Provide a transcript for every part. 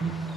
嗯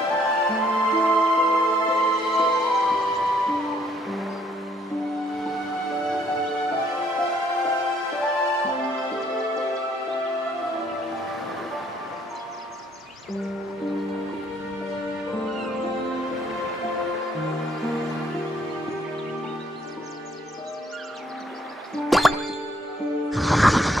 ハハハハ!